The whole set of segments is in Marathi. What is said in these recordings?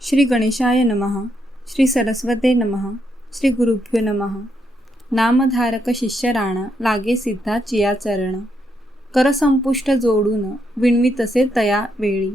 श्री गणेशाय नमः श्री सरस्वते नमः श्री गुरुभ्यो नमः. नामधारक शिष्य राणा लागे सिद्धा चिया चरण. करसंपुष्ट जोडून विणवी तसे तया वेळी.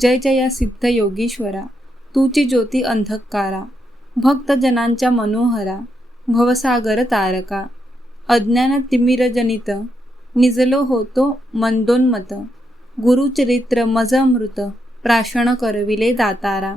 जय जया सिद्ध योगीश्वरा तूची ज्योती अंधकारा. भक्तजनांच्या मनोहरा भवसागर तारका. अज्ञान तिमिरजनित निजलो होतो मंदोन्मत. गुरुचरित्र मज अमृत. प्राशन करविले दातारा.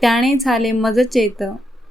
त्याने झाले मजचेत.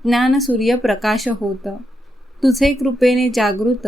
ज्ञानसूर्य ज्ञान प्रकाश होत. तुझे कृपेने जागृत.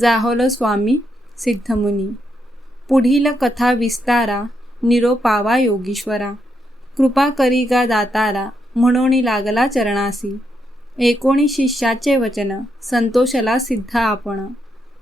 जाहोल स्वामी सिद्धमुनी. पुढील कथा विस्तारा. निरोपावा योगीश्वरा. कृपा करी गा दातारा म्हणून लागला चरणासी. एकोणी शिष्याचे वचन. संतोषला सिद्ध आपण.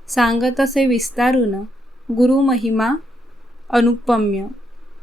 सांगतसे विस्तारून. गुरुमहिमा अनुपम्य.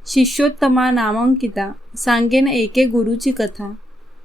शिष्योत्तमा नामांकिता सांगेन एके गुरुची कथा.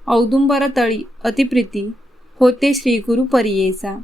औदुंबर तळी अतिप्रीती होते श्री गुरु परियेचा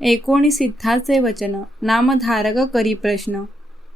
एकोणी सिद्धाचे वचन नामधारक करी प्रश्न.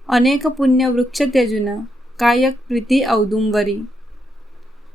अनेक पुण्य वृक्ष त्यजुन कायक प्रीती औदुंबरी.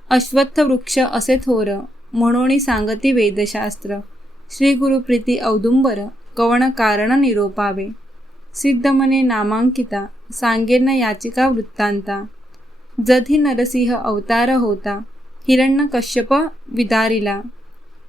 अश्वत्थ वृक्ष असे थोर म्हणून सांगती वेदशास्त्र. श्री गुरुप्रीती औदुंबर कवण कारण निरोपावे. सिद्धमने नामांकिता सांगेन याचिका वृत्तांता. जधी नरसिंह अवतार होता हिरण्य कश्यप विदारिला.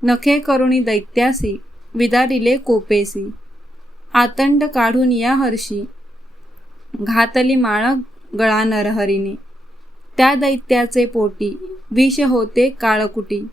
नखे करुणी दैत्यासी विदारिले कोपेसी. आतंड काढून या हर्षी. घातली माळ गळा नरहरीने त्या दैत्याचे पोटी विष होते काळकुटी.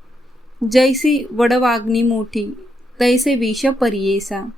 जैसी वडवाग्नी मोठी तैसे विष परियेसा.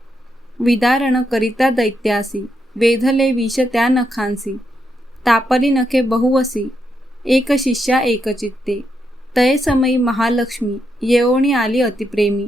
विदारण करिता दैत्यासी वेधले विष त्या नखांसी. तापली नखे बहुवसी एक शिष्या एकचित्ते तय समयी महालक्ष्मी येवणी आली अतिप्रेमी.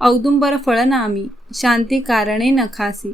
औदुंबर फळनामी शांती कारणे नखासी.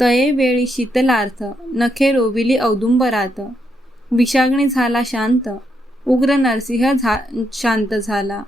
तये वेळी शीतलार्थ नखे रोविली औदुंबरात. विषाग्नी झाला शांत उग्र नरसिंह झा शांत झाला.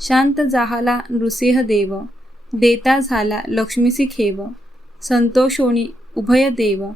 शांत झाला नृसिंह देव देता झाला लक्ष्मीसी खेव. संतोषोणी उभय देव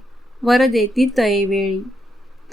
वर देती तये वेळी.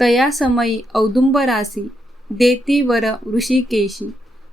तया समयी औदुंबरासी देती वर ऋषिकेशी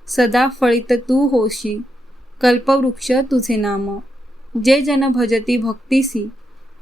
सदा फळित तू होशी कल्पवृक्ष तुझे नाम। जे जन भजती भक्तीसी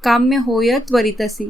काम्य होय त्वरितसी।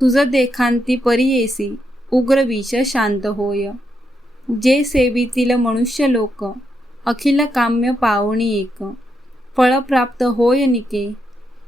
तुझ देखांती परियेसी उग्र विष शांत होय। जे सेवितील मनुष्य लोक अखिल काम्य पावणी एक। फळप्राप्त होय निके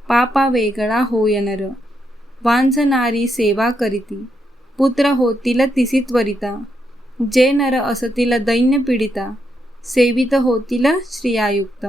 पापा वेगळा होय नर। वांझनारी सेवा करीती। पुत्र होतील तिसी त्वरिता. जे नर असतील दैन्य पीडिता. सेवित होतील श्रियायुक्त.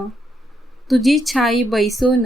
तुझी छाई बैसोन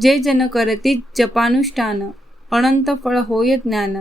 जे जन करती जपानुष्ठान. अनंत फळ होय ज्ञान.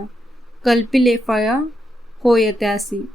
कल्पिले फळ होय त्यासी.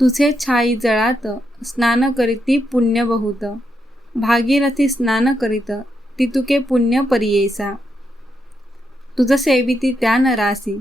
तुझे छाई जळात स्नान करीती पुण्य बहुत भागीरथी स्नान करीत ती तुके पुण्य परियेसा. तुझं सेविती त्या नरासी.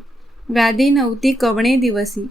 व्याधी नव्हती कवणे दिवसी.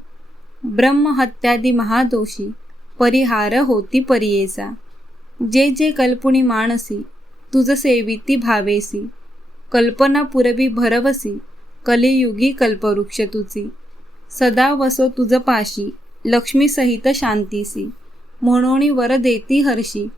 ब्रह्महत्यादी महादोषी. परिहार होती परियेचा जे जे कल्पुणी माणसी तुझ सेविती भावेसी. कल्पना पुरवी भरवसी. कलियुगी कल्पवृक्ष तुझी. सदा वसो तुझ पाशी. लक्ष्मी सहित शांतीसी. म्हणून वर देती हर्षी.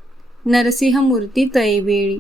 नरसिंह मूर्ती तये वेळी.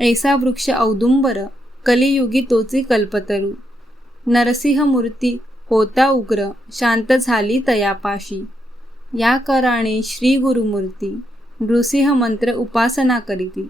ऐसा वृक्ष औदुंबर. कलियुगी तोची कल्पतरू. नरसिंहमूर्ती होता उग्र शांत झाली तयापाशी. या कराने श्री गुरुमूर्ती नृसिंह मंत्र उपासना करीती.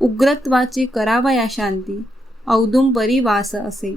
उग्रत्वाची करावया शांती औदुंबरी वास असे.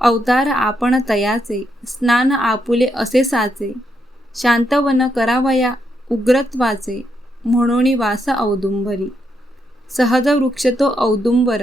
अवतार आपण तयाचे स्नान आपुले असे साचे. शांतवन करावया उग्रत्वाचे म्हणून वास औदुंबरी. सहज वृक्ष तो औदुंबर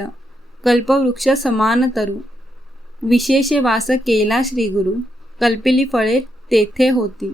कल्पवृक्ष समान तरू. विशेष वास केला श्रीगुरु कल्पिली फळे तेथे होती.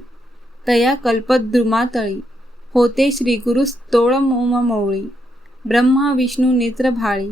तया कल्पद्रुमातळी. होते श्रीगुरु स्तोळ मोममोळी ब्रह्मा विष्णू नेत्र भाळी.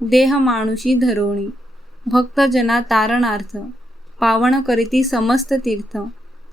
देह माणुशी धरोणी. भक्तजना तारणार्थ. पावन करीती समस्त तीर्थ.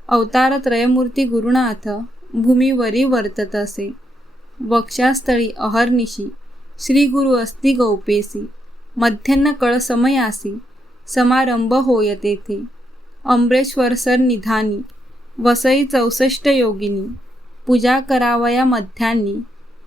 अवतार त्रयमूर्ती गुरुनाथ. भूमीवरी वर्तत असे. वक्षास्थळी अहर्निशी. श्री गुरु अस्ति गौपेसी मध्यान्न कळ समयासी समारंभ होय तेथे. अमरेश्वर सर निधानी वसई चौसष्ट योगिनी पूजा करावया मध्यान्नी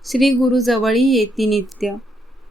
श्री गुरुजवळी येती नित्य.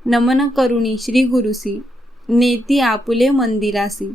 नमन करुणी श्री गुरुसी नेती आपुले मंदिरासी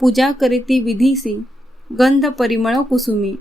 पूजा करीती विधीसी गंध परिमळ कुसुमी.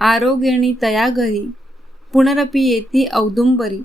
आरोग्यणी तया घरी पुनरपि येती औदुंबरी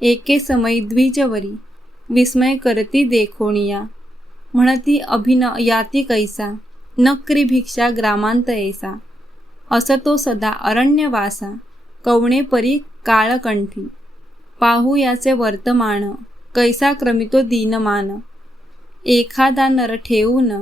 एके समयी द्विजवरी विस्मय करती देखोणिया. म्हणती अभिन याती कैसा नक्री भिक्षा ग्रामांत येसा. असतो सदा अरण्यवासा कवणे परी काळकंठी. पाहू याचे वर्तमान कैसा क्रमितो दीनमान. एखादा नर ठेवून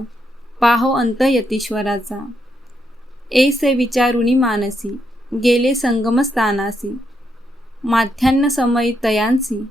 पाहो अंत यतीश्वराचा. ऐसे विचारुणी मानसी गेले संगमस्थानासी. माध्यान्न समयी तयांसी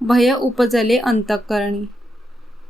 भय उपजले अंतकरणी.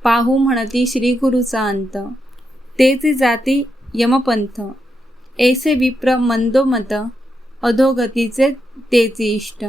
पाहू म्हणती श्री गुरुचा अंत. तेच जाती यमपंथ. ऐसे विप्र मंदोमत अधोगतीचे तेची इष्ट.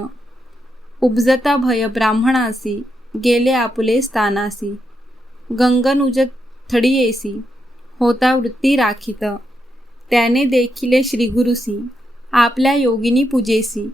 उपजता भय ब्राह्मणासी गेले आपले स्थानासी. गंगनुज थडियेसी होता वृत्ती राखीत. त्याने देखिले श्रीगुरुसी आपल्या योगिनी पूजेसी.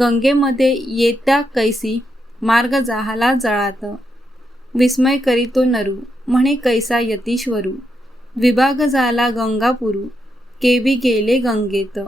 गंगेमध्ये येता कैसी मार्ग जाहाला जळात. विस्मय करीतो नरू म्हणे कैसा यतीश्वरू. विभाग झाला गंगापुरू केवी गेले गंगेत.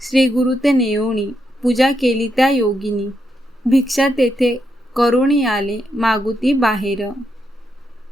श्री गुरु ते नेयोणी पूजा केली त्या योगिनी. भिक्षा तेथे करुणी आले मागुती बाहेर.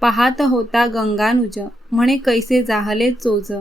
पाहात होता गंगानुज म्हणे कैसे जाहले चोज.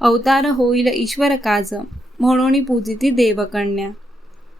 अवतार होईल ईश्वर काज म्हणून पूजिती देवकन्या.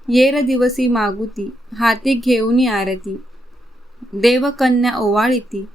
येर दिवसी मागुती हाती घेऊनी आरती. देवकन्या ओवाळीती.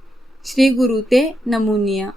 श्री गुरु ते नमुनिया.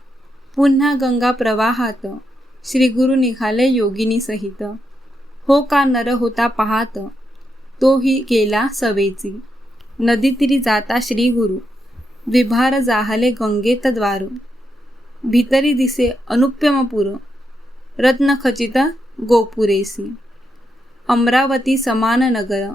पुन्हा गंगा प्रवाहात. श्री गुरु निघाले योगिनी सहित. हो का नर होता पाहात. तोही गेला सवेची. नदीतीरी जाता श्री गुरु विभार जाहले गंगेत द्वारू. भितरी दिसे अनुप्यमपुर. रत्नखचित गोपुरेसी. अमरावती समान नगर.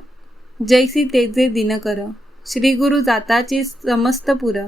जैसी तेजे दिनकर. श्री गुरु जाताची समस्तपुर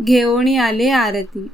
घेऊणी आले आरती.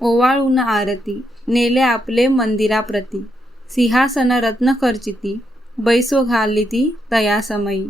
ओवाळून आरती. नेले आपले मंदिराप्रती. सिंहासन रत्न खर्चिती. बैसो घालिती तया समयी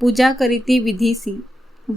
पूजा करीती विधीसी.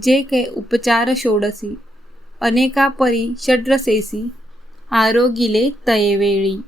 जे के उपचार षोडसी. अनेका परी षड्रसेसी. आरोगिले तयेवेळी.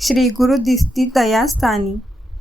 श्री गुरु दिसती तया स्थानी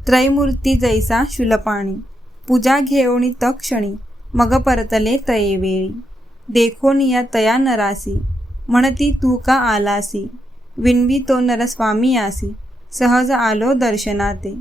त्रैमूर्ती जैसा शुलपाणी. पूजा घेऊणी तक्षणी. मग परतले तयेवेळी. देखोन या तया नरासी म्हणती तू का आलासी? विनवी तो नरस्वामी आसी सहज आलो दर्शनाते.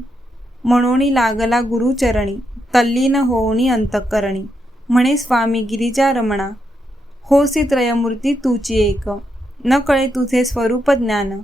म्हणून लागला गुरुचरणी तल्लीन होऊनी अंतकरणी. म्हणे स्वामी गिरिजा रमणा होसी त्रयमूर्ती तुची एक. न कळे तुझे स्वरूप ज्ञान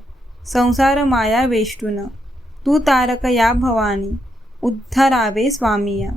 संसार माया वेष्टून. तू तारक या भवानी उद्धरावे स्वामिया.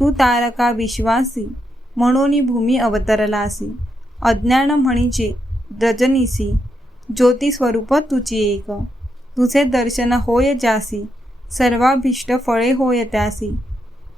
तू तारका विश्वासी म्हणून भूमी अवतरलासी अज्ञान म्हणीचे रजनीसी ज्योती स्वरूप तुची एक. तुझे दर्शन होय जासी सर्वाभीष्ट फळे होय त्यासी.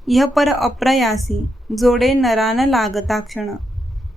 इह पर अप्रयासी जोडे नरान लागता क्षण.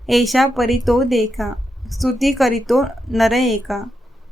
ऐशा परी तो देखा स्तुती करीतो नर एका.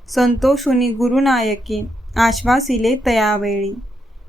संतोषुनी गुरुनायके आश्वासिले तयावेळी.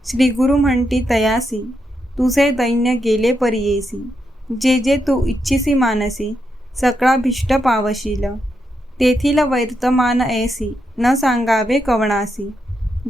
श्रीगुरु म्हणती तयासी तुझे दैन्य गेले परियेसी जे जे तू इच्छिसी मानसी सकळा भिष्ट पावशील. तेथील वर्तमान ऐसी न सांगावे कवणासी.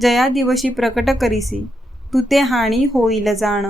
जया दिवशी प्रकट करीसी तू ते हाणी होईल जाण.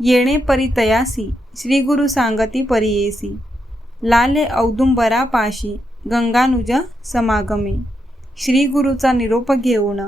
येणे परी तयासी श्री गुरु सांगती परियेसी लाले औदुंबरा पाशी गंगानुज समागमे. श्रीगुरूचा निरोप घेऊन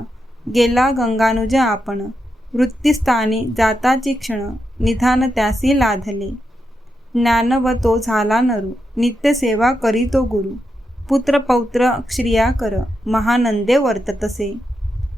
गेला गंगानुज आपण. वृत्तीस्थानी जाताची क्षण निधान त्यासी लाधले. ज्ञान व तो झाला नरू नित्यसेवा करीतो गुरु. पुत्र पौत्र श्रिया कर महानंदे वर्ततसे.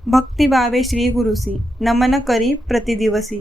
भक्तिभावे श्री गुरुसी नमन करी प्रतिदिवसी.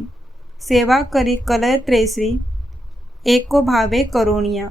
सेवा करी कलय त्रेसी एको भावे करोणिया.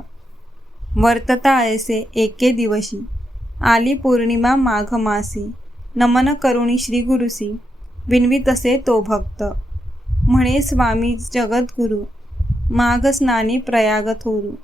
वर्तता ऐसे एके दिवशी. आली पौर्णिमा माघमासी नमन करुणी श्री गुरुसी विनवी तसे तो भक्त. म्हणे स्वामी जगद्गुरु माघ स्नानी प्रयाग थोरू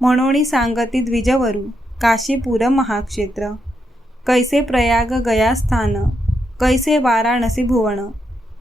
म्हणोणी सांगती द्विजवरू काशीपुर महाक्षेत्र. कैसे प्रयाग गया स्थान कैसे वाराणसी भुवन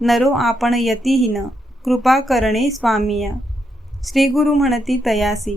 नरो आपण यतिहीन कृपा करणे स्वामिया. श्री गुरु म्हणती तयासी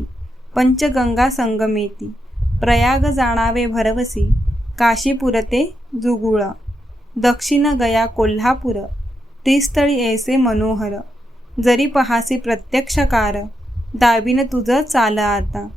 पंचगंगा संगमेती प्रयाग जाणावे भरवसी काशीपुरते जुगुळ. दक्षिण गया कोल्हापूर. तीस्थळी ऐसे मनोहर. जरी पहासी प्रत्यक्षकार दाबीन तुझं चाल आता.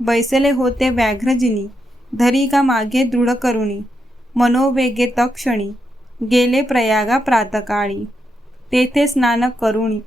बैसले होते व्याघ्रजिनी धरी का मागे दृढ करुणी. मनोवेगे तक्षणी गेले प्रयागा प्रातकाळी. तेथे स्नान करुणी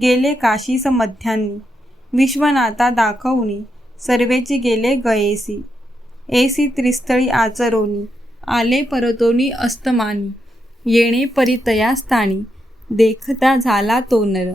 गेले काशीस मध्यान्नी विश्वनाथा दाखवणी सर्वेची गेले गयेसी. एसी त्रिस्थळी आचरोनी. आले परतोनी अस्तमानी. येणे परितया स्थानी देखता झाला तो नर.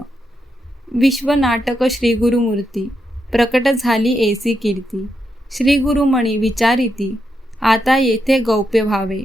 विश्वनाटक श्री गुरुमूर्ती प्रकट झाली एसी कीर्ती. श्री गुरुमणी विचारिती आता येथे गौप्य व्हावे.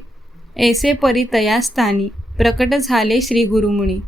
ऐसे परितया स्थानी प्रकट झाले श्रीगुरुमुनी.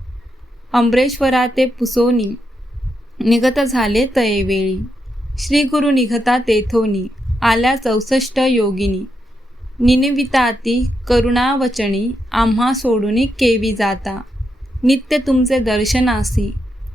अमरेश्वरा ते पुसोनी. निगत झाले तयेवेळी श्री गुरु निघता तेथोनी. आल्या चौसष्ट योगिनी. निनिविताती करुणावचनी आम्हा सोडूनी केवी जाता. नित्य तुमचे दर्शनासी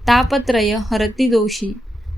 तापत्रय हरती दोषी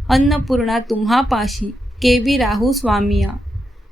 अन्नपूर्णा तुम्हा पाशी केवी राहू स्वामिया.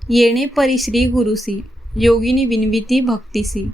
येणे परी श्री गुरुसी योगिनी विनविती भक्तिसी.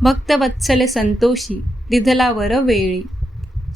भक्तवत्सले संतोषी दिधलावर वेळी.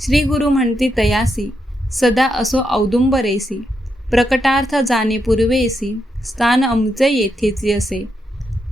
श्री गुरु म्हणती तयासी सदा असो औदुंबरेसी. प्रकटार्थ जाणे पूर्वेसी स्थान आमचे येथेच असे.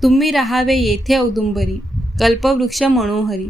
तुम्ही राहावे येथे औदुंबरी कल्पवृक्ष मनोहरी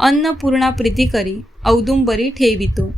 अन्नपूर्णा प्रीतिकरी औदुंबरी ठेवितो.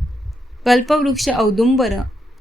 कल्पवृक्ष औदुंबर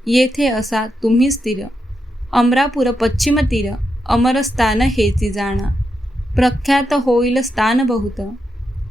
येथे असा तुम्ही स्थिर. अमरापूर पश्चिम तीर अमरस्थान हेची जाणा. प्रख्यात होईल स्थान बहुत.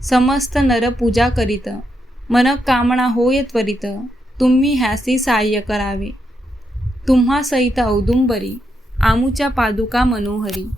समस्त नर पूजा करीत. मन कामना होय त्वरित. तुम्ही ह्यासी सहाय्य करावे. तुम्हा सहित औदुंबरी आमुच्या पादुका मनोहरी.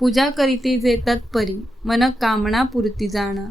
पूजा करीती जे तत्परी मन कामना पुरती जाणा.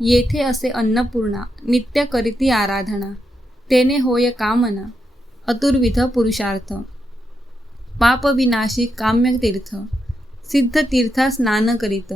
येथे असे अन्नपूर्णा नित्य करीती आराधना. तेने होय कामना अतुर्विध पुरुषार्थ. पापविनाशी काम्यतीर्थ सिद्ध तीर्था स्नान करीत.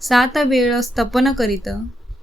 सात वेळ स्तपन करीत.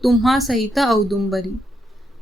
तुम्हा सहित औदुंबरी.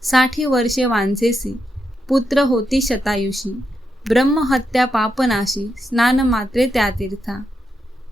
साठी वर्षे वांझेसी. पुत्र होती शतायुषी. ब्रह्महत्या पापनाशी स्नान मात्रे त्या तीर्था.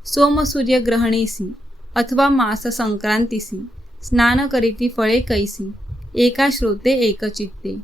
सोमसूर्यग्रहणेसी अथवा मास संक्रांतीसी स्नान करीती फळे कैसी एका श्रोते एकचित्ते.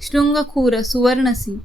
शृंगखूर सुवर्णसी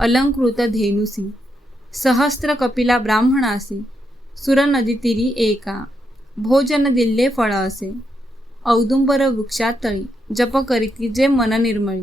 अलंकृत धेनुसी सहस्र कपिला ब्राह्मणासी सुरनदीतिरी एका भोजन दिल्ले फळ असे औदुंबर वृक्षातळी जप करीती जे मन निर्मळी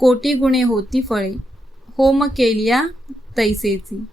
कोटी गुणे होती फळे होम केलिया तैसेची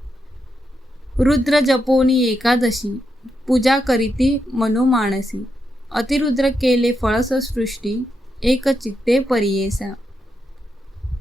रुद्र जपोनी एकादशी. पूजा करीती मनोमानसी अतिरुद्र केले फळससृष्टी एकचित्ते परियेसा.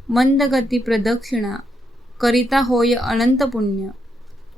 मंदगती प्रदक्षिणा करिता होय अनंत पुण्य.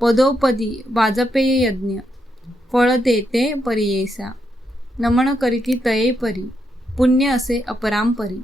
पदोपदी वाजपेय यज्ञ फळ देते परियेसा. नमन करीती तये परी पुण्य असे अपरांपरी.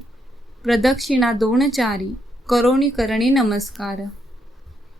प्रदक्षिणा दोन चारी करोणी करणे नमस्कार.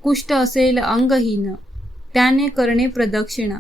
कुष्ठ असेल अंगहीन. त्याने करणे प्रदक्षिणा.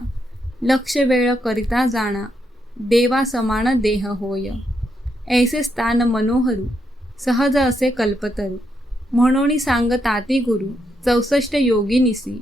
लक्ष वेळ करिता जाणा. देवा समान देह होय. ऐसे स्थान मनोहरू. सहज असे कल्पतरू. म्हणून सांगताती गुरु चौसष्ट योगी निसी.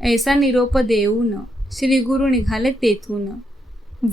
ऐसा निरोप देऊन श्री गुरु निघाले तेथून.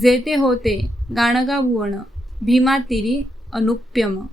जे ते होते गाणगा भुवन भीमातिरी अनुप्यम.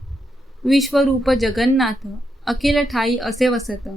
विश्वरूप जगन्नाथ अखिल ठाई असे वसत.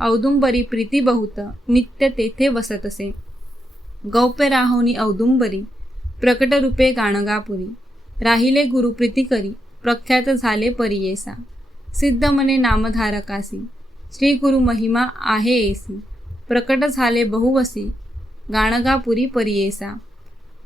औदुंबरी प्रीतीबहुत नित्य तेथे वसतसे गौप्य राहोनी औदुंबरी प्रकट रूपे गाणगापुरी. राहिले गुरु प्रीती करी प्रख्यात झाले परियेसा. सिद्ध मने नामधारकासी. श्री गुरु महिमा आहे एसी. प्रकट झाले बहुवसी गाणगापुरी परियेसा.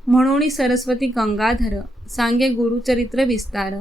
म्हणून सरस्वती गंगाधर सांगे गुरुचरित्र विस्तार.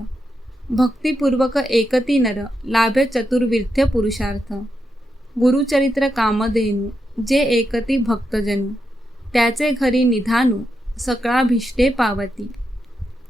भक्तिपूर्वक एकती नर लाभे चतुर्विर्थ्य पुरुषार्थ. गुरुचरित्र कामधेनू जे एकती भक्तजनू त्याचे घरी निधानू सकळाभिष्टे पावती.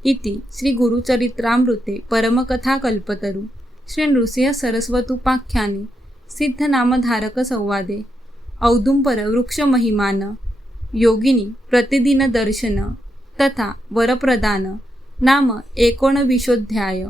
इति श्री गुरुचरित्रामृते परमकथा कल्पतरू श्री नृसिंह सरस्वतुपाख्याने सिद्धनामधारक संवादे औदुंबर वृक्ष महिमान योगिनी प्रतिदिन दर्शन तथा वरप्रदान नाम एकोणविशोध्याय.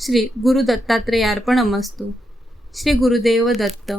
श्री गुरुदत्तात्रेयार्पणमस्तु. श्री गुरुदेव दत्त